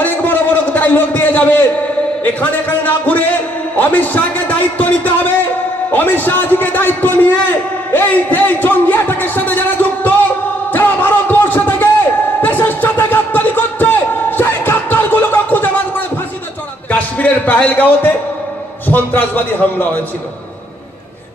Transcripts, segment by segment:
অনেক বড় বড় ডায়লগ দিয়ে যাবেন এখানে এখানে না ঘুরে অমিত শাহকে দায়িত্ব নিতে হবে। অমিত শাহজিকে দায়িত্ব নিয়ে এই এই জঙ্গি অ্যাটাকের সাথে যারা যুক্ত, যারা ভারতবর্ষ থেকে দেশের সাথে গাদ্দারি করছে, সেই গাদ্দার গুলোকে খুঁজে বার করে ফাঁসিতে চড়াতে। কাশ্মীরের পাহেলগাঁওতে সন্ত্রাসবাদী হামলা হয়েছিল।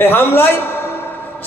এই হামলায়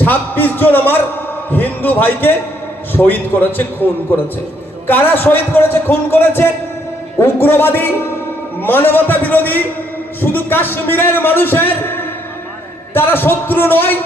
ছাব্বিশ জন আমার হিন্দু ভাইকে শহীদ করেছে, খুন করেছে। কারা শহীদ করেছে, খুন করেছে? উগ্রবাদী, মানবতা বিরোধী, শুধু কাশ্মীরের মানুষের, তারা শত্রু নয়,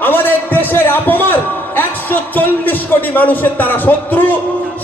আমাদের দেশের অপমান, একশো চল্লিশ কোটি মানুষের তারা শত্রু,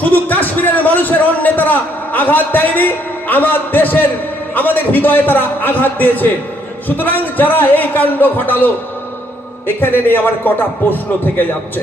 শুধু কাশ্মীরের মানুষের অন্যে তারা আঘাত দেয়নি, আমার দেশের, আমাদের হৃদয়ে তারা আঘাত দিয়েছে। সুতরাং যারা এই কাণ্ড ঘটালো, এখানে নিয়ে আমার কটা প্রশ্ন থেকে যাচ্ছে।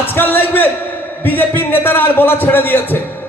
আজকাল দেখবেন, বিজেপির নেতারা আর বলা ছেড়ে দিয়েছে।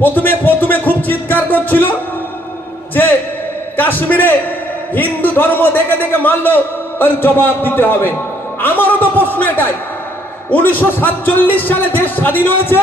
প্রথমে প্রথমে খুব চিৎকার করছিল যে কাশ্মীরে হিন্দু ধর্ম দেখে দেখে মারলো ওর জবাব দিতে হবে। আমারও তো প্রশ্ন এটাই। উনিশশো সাতচল্লিশ সালে দেশ স্বাধীন হয়েছে।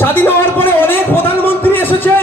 স্বাধীন হওয়ার পরে অনেক প্রধানমন্ত্রী এসেছে,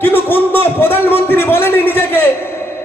কিন্তু কোন প্রধানমন্ত্রী বলেনি নিজেকে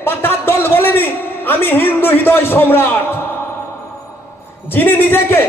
বা তার দল বলেনি, আমি হিন্দু হৃদয় সম্রাট। যিনি নিজেকে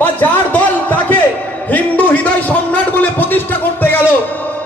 বা যার দল তাকে হিন্দু হৃদয় সম্রাট বলে প্রতিষ্ঠা করতে গেল।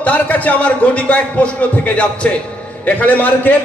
তার কাছে আমার গটি কয়েক প্রশ্ন থেকে যাচ্ছে। এখানে মার্কেট,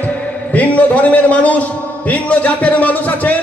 ভিন্ন ধর্মের মানুষ, ভিন্ন জাতের মানুষ আছেন।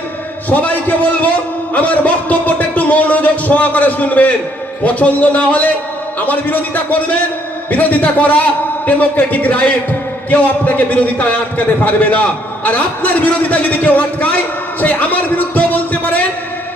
সবাইকে বলব, আমার বক্তব্যটা একটু মনোযোগ সহকারে শুনবেন। পছন্দ না হলে আমার বিরোধিতা করবেন। বিরোধিতা করা ডেমোক্রেটিক রাইট কেউ আপনাকে বিরোধিতায় আটকাতে পারবে না। আর আপনার বিরোধিতা যদি কেউ আটকায় সেই আমার বিরুদ্ধেও বলতে পারে,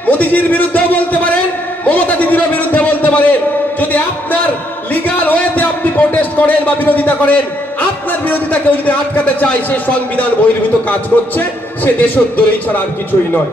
মোদিজির বিরুদ্ধেও বলতে পারেন মমতা দিদির বিরুদ্ধে বলতে পারেন যদি আপনার লিগাল ওয়েতে আপনি প্রোটেস্ট করেন বা বিরোধিতা করেন, আপনার বিরোধিতা কেউ যদি আটকাতে চায়, সে সংবিধান বহির্ভূত কাজ করছে, সে দেশদ্রোহী ছাড়া আর কিছুই নয়।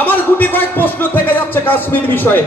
আমার গুটি কয়েক প্রশ্ন থেকে যাচ্ছে কাশ্মীর বিষয়ে।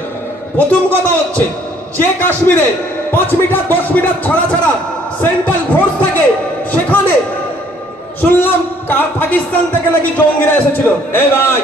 প্রথম কথা হচ্ছে, যে কাশ্মীরে পাঁচ মিটার, দশ মিটার ছাড়া ছাড়া সেন্ট্রাল ফোর্স থাকে, সেখানে শুনলাম পাকিস্তান থেকে নাকি জঙ্গিরা এসেছিল। এই ভাই,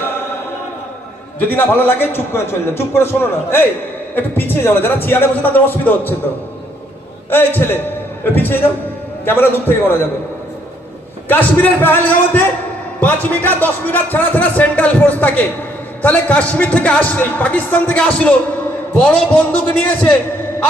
যদি না ভালো লাগে, চুপ করে চলে যাও। চুপ করে শোনো না। এই একটু পিছিয়ে যাও না, যারা চেয়ারে বসে তাদের অসুবিধা হচ্ছে তো। এই ছেলে পিছিয়ে যাও, ক্যামেরা দূর থেকে করা যাবে। কাশ্মীরের পেহেলগাঁওতে পাঁচ মিটার, দশ মিটার ছাড়া ছাড়া সেন্ট্রাল ফোর্স থাকে। তাহলে কাশ্মীর থেকে আসলে, পাকিস্তান থেকে আসলো, বড় বন্দুক নিয়েছে,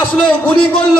আসলো, গুলি করল,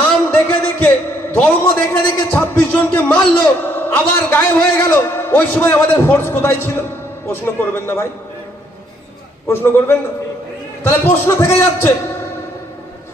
নাম দেখে দেখে, ধর্ম দেখে দেখে ছাব্বিশ জনকে মারলো, আবার গায়েব হয়ে গেল। ওই সময় আমাদের ফোর্স কোথায় ছিল? প্রশ্ন করবেন না ভাই। প্রশ্ন করবেন না? তাহলে প্রশ্ন থেকে যাচ্ছে।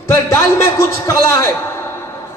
তাহলে ডাল মে কুচ কালা হয়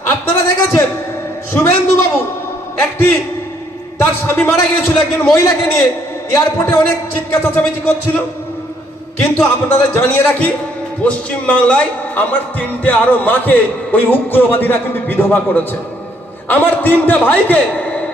আপনারা দেখেছেন, শুভেন্দু বাবু একটি, তার স্বামী মারা গিয়েছিল একজন মহিলাকে নিয়ে। এয়ারপোর্টে অনেক চিৎকার চাচামেচি করছিল। কিন্তু আপনাদের জানিয়ে রাখি, পশ্চিম বাংলায় আমার তিনটে আরও মাকে ওই উগ্রবাদীরা কিন্তু বিধবা করেছে। আমার তিনটে ভাইকে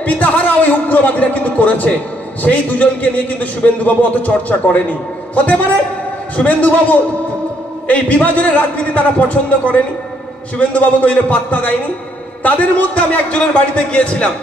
পিতাহারা ওই উগ্রবাদীরা কিন্তু করেছে। সেই দুজনকে নিয়ে কিন্তু শুভেন্দু বাবু অত চর্চা করেনি। হতে পারে শুভেন্দু বাবু এই বিভাজনের রাজনীতি তারা পছন্দ করেনি। শুভেন্দু বাবু কইলে পাত্তা দেয়নি। তাদের মধ্যে আমি একজনের বাড়িতে গিয়েছিলাম।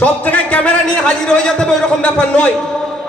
সব জায়গায় ক্যামেরা নিয়ে হাজির হয়ে যেতে হবে, এরকম ব্যাপার নয়।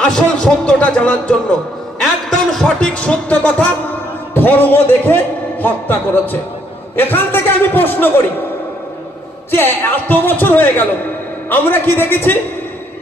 আসল সত্যটা জানার জন্য। একদম সঠিক সত্য কথা ধর্ম দেখে হত্যা করেছে। এখান থেকে আমি প্রশ্ন করি যে, এত বছর হয়ে গেল, আমরা কি দেখেছি?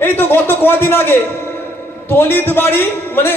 এই তো গত কদিন আগে, দলিত বাড়ি মানে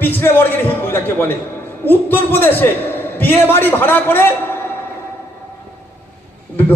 পিছড়ে বর্গের হিন্দু যাকে বলে। উত্তরপ্রদেশে বিয়ে বাড়ি ভাড়া করে,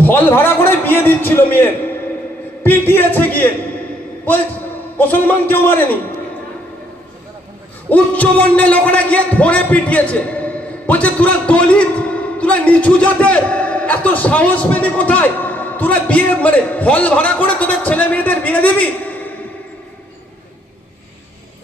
হল ভাড়া করে বিয়ে দিচ্ছিল মেয়ের পিটিয়েছে গিয়ে। বল মুসলমান কেউ মানেনি উচ্চ বর্ণের লোকেরা গিয়ে ধরে পিটিয়েছে। বলছে, তোরা দলিত, তোরা নিচু জাতের, এত সাহস পেলি কোথায়? তোরা বিয়ে মানে হল ভাড়া করে তোদের ছেলে মেয়েদের বিয়ে দিবি?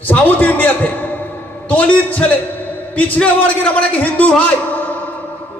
সাউথ ইন্ডিয়াতে। দলিত ছেলে পিছড়ে বর্গের আমার এক হিন্দু ভাই,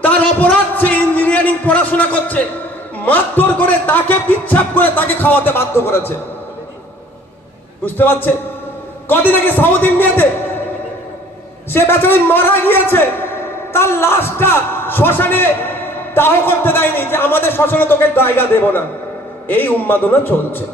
তার অপরাধ সে ইঞ্জিনিয়ারিং পড়াশোনা করছে, মারধর করে তাকে পিচ্ছাপ করে তাকে খাওয়াতে বাধ্য করেছে। বুঝতে পারছে কদিন আগে সাউথ ইন্ডিয়াতে সে বেচারি মারা গিয়েছে, তার লাশটা শ্মশানে দাহ করতে দেয়নি যে আমাদের শ্মশানে তোকে জায়গা দেব না। এই উন্মাদনা চলছে।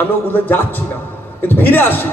আমি ওগুলো যাচ্ছি না, কিন্তু ফিরে আসি।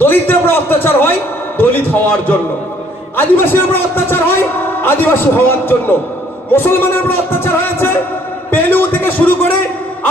দলিতদের উপর অত্যাচার হয় দলিত হওয়ার জন্য। আদিবাসীর উপর অত্যাচার হয় আদিবাসী হওয়ার জন্য। মুসলমানের উপর অত্যাচার হয়েছে। পেলু থেকে শুরু করে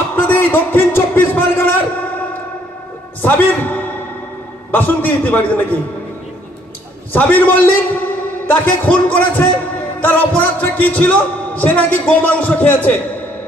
আপনাদের এই দক্ষিণ চব্বিশ পরগনার সাবির, বাসন্তী বাড়িতে নাকি? সাবির মল্লিক তাকে খুন করেছে। তার অপরাধটা কি ছিল? সে নাকি গোমাংস খেয়েছে।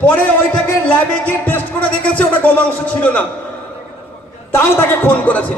পরে ওইটাকে ল্যাবে গিয়ে টেস্ট করে দেখেছে, ওটা গোমাংস ছিল না। তাও তাকে খুন করেছে।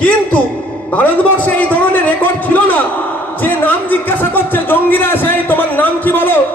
কিন্তু ভারতবর্ষে এই ধরনের রেকর্ড ছিল না। যে নাম জিজ্ঞাসা করছে জঙ্গিরা এসে "এই তোমার নাম কি বলো?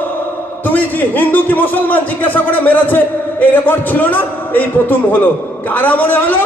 তুমি যে হিন্দু কি মুসলমান জিজ্ঞাসা করে মেরেছে, এই রেকর্ড ছিল না? এই প্রথম হলো। কার আমলে হলো?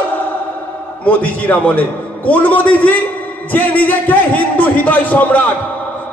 মোদিজির আমলে। কোন মোদিজি? যে নিজেকে হিন্দু হৃদয় সম্রাট।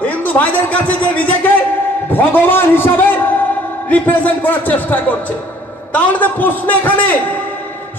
হিন্দু ভাইদের কাছে যে নিজেকে ভগবান হিসাবে রিপ্রেজেন্ট করার চেষ্টা করছে। তাহলে তো প্রশ্ন এখানে।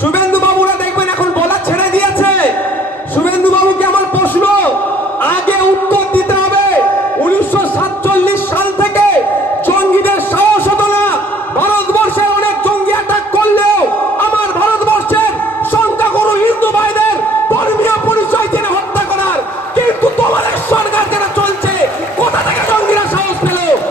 শুভেন্দু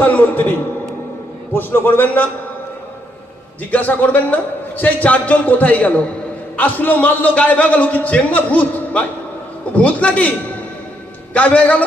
প্রধানমন্ত্রী, প্রশ্ন করবেন না, জিজ্ঞাসা করবেন না, সেই চারজন কোথায় গেল? আসলো, মারলো গায়ে হয়ে গেল কি না ভূত? ভাই ভূত নাকি? গায়ে হয়ে গেল?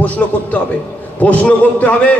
প্রশ্ন করতে হবে। প্রশ্ন করতে হবে,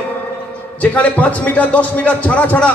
যেখানে পাঁচ মিটার, দশ মিটার ছাড়া ছাড়া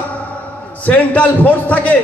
সেন্ট্রাল ফোর্স থাকে,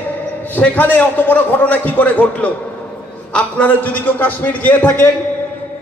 সেখানে অত বড় ঘটনা কি করে ঘটলো? আপনারা যদি কেউ কাশ্মীর গিয়ে থাকেন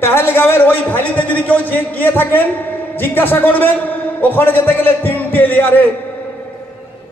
পেহেলগাঁওয়ের ওই ভ্যালিতে যদি কেউ গিয়ে থাকেন জিজ্ঞাসা করবেন, ওখানে যেতে গেলে তিনটে লেয়ারে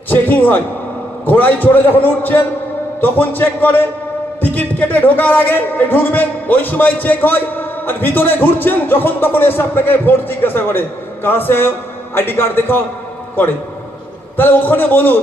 চেকিং হয়। ঘোড়ায় চড়ে যখন উঠছেন, তখন চেক করে, টিকিট কেটে ঢোকার আগে ঢুকবেন, ওই সময় চেক হয়, আর ভিতরে ঘুরছেন, যখন তখন এসে আপনাকে ভোট জিজ্ঞাসা করে, কাহা সে আইডি কার্ড দেখাও। করে। তাহলে ওখানে বলুন,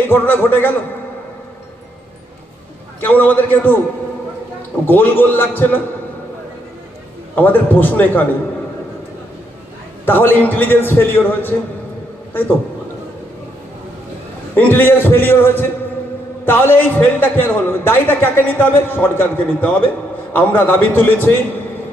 এই ঘটনা ঘটে গেল? কেমন আমাদেরকে একটু গোল গোল লাগছে না? আমাদের প্রশ্ন এখানে তাহলে ইন্টেলিজেন্স ফেলিওর হয়েছে। তাই তো? ইন্টেলিজেন্স ফেলিওর হয়েছে। তাহলে এই ফেলটা কেন হলো? দায়ীটা কাকে নিতে হবে? সরকারকে নিতে হবে। আমরা দাবি তুলেছি,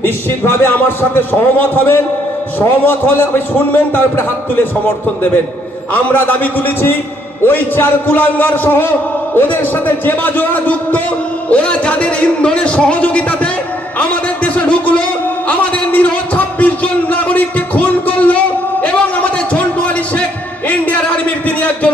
নিশ্চিতভাবে আমার সাথে সহমত হবেন। সহমত হলে আপনি শুনবেন তারপরে হাত তুলে সমর্থন দেবেন। আমরা দাবি তুলেছি, ওই চার কুলাঙ্গার সহ ওদের সাথে যে বা যুক্ত, ওরা যাদের ইন্ধনের সহযোগিতাতে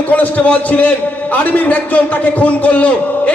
কনস্টেবল ছিলেন, আর্মির একজন তাকে খুন করল।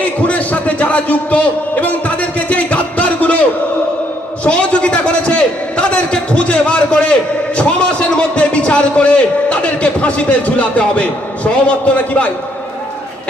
এই খুনের সাথে যারা যুক্ত এবং তাদেরকে যেই গাদ্দারগুলো সহযোগিতা করেছে, তাদেরকে খুঁজে বার করে ছ মাসের মধ্যে বিচার করে তাদেরকে ফাঁসিতে ঝুলাতে হবে। সহমত নাকি ভাই?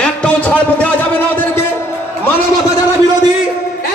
একটাও ছাড় দেওয়া যাবে না ওদেরকে। মানবতা যারা বিরোধী,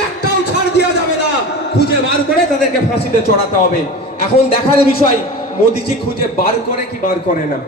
একটাও ছাড় দেওয়া যাবে না। খুঁজে বার করে তাদেরকে ফাঁসিতে চড়াতে হবে। এখন দেখার বিষয়, মোদিজি খুঁজে বার করে কি বার করে না?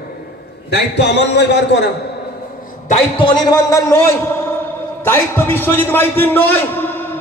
দায়িত্ব আমার নয় বার করা। দায়িত্ব অনির্বাণ নয়, দায়িত্ব বিশ্বজিৎ মাইতির নয়,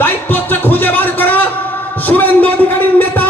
দায়িত্ব হচ্ছে খুঁজে বার করা। শুভেন্দু অধিকারীর নেতা,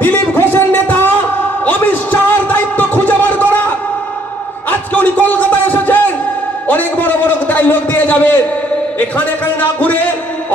দিলীপ ঘোষের নেতা, অমিত শাহর দায়িত্ব খুঁজে বার করা। আজকে উনি কলকাতায় এসেছেন, অনেক বড় বড় ডায়লগ দিয়ে যাবেন এখানে এখানে না ঘুরে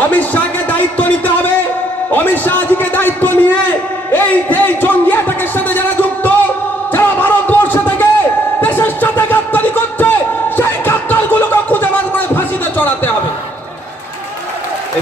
অমিত শাহকে দায়িত্ব নিতে হবে। অমিত শাহজিকে দায়িত্ব নিয়ে এই এই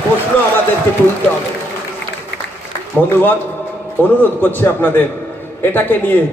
প্রশ্ন আমাদেরকে তুলতে হবে। বন্ধুগণ, অনুরোধ করছি আপনাদের, এটাকে নিয়ে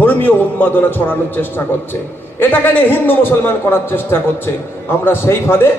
ধর্মীয় উন্মাদনা ছড়ানোর চেষ্টা করছে। এটাকে নিয়ে হিন্দু মুসলমান করার চেষ্টা করছে। আমরা সেই ফাঁদে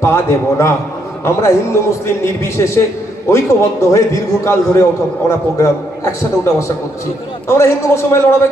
পা দেব না। আমরা হিন্দু মুসলিম নির্বিশেষে ঐক্যবদ্ধ হয়ে দীর্ঘকাল ধরে ওরা প্রোগ্রাম একসাথে উঠা বসা করছি। আমরা হিন্দু মুসলমান লড়াবে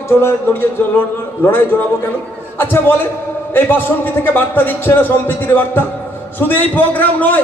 লড়িয়ে লড়- লড়াই জড়াবো কেন? আচ্ছা বলে এই বাসন্তী থেকে বার্তা দিচ্ছে না সম্প্রীতির বার্তা? শুধু এই প্রোগ্রাম নয়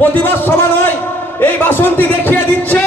প্রতিবাদ সভা নয় এই বাসন্তী দেখিয়ে দিচ্ছে।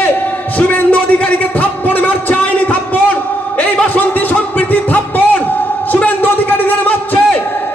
শুভেন্দু অধিকারীকে থাপ্পড় মারছে, আইনি থাপ্পড়। এই বাসন্তী সম্প্রীতি থাপ্পড়। শুভেন্দু অধিকারীদের মারছে,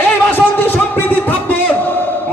এই বাসন্তী সম্প্রীতি থাপ্পড়।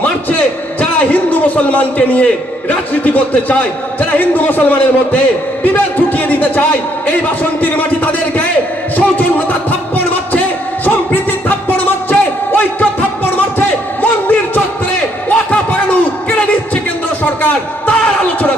মারছে যারা হিন্দু মুসলমানকে নিয়ে রাজনীতি করতে চায়, যারা হিন্দু মুসলমানের মধ্যে বিভেদ ঢুকিয়ে দিতে চায়, এই বাসন্তীর মাটি তাদেরকে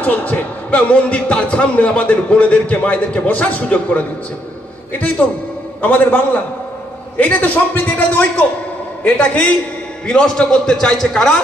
চলছে। এবং মন্দির তার সামনে আমাদের বোনেদেরকে, মায়েদেরকে বসার সুযোগ করে দিচ্ছে। এটাই তো আমাদের বাংলা। এটাই তো সম্প্রীতি এটা তো ঐক্য। এটাকেই বিনষ্ট করতে চাইছে কারা?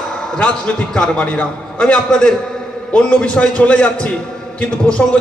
রাজনৈতিক কারবারিরা। আমি আপনাদের অন্য বিষয়ে চলে যাচ্ছি, কিন্তু প্রসঙ্গ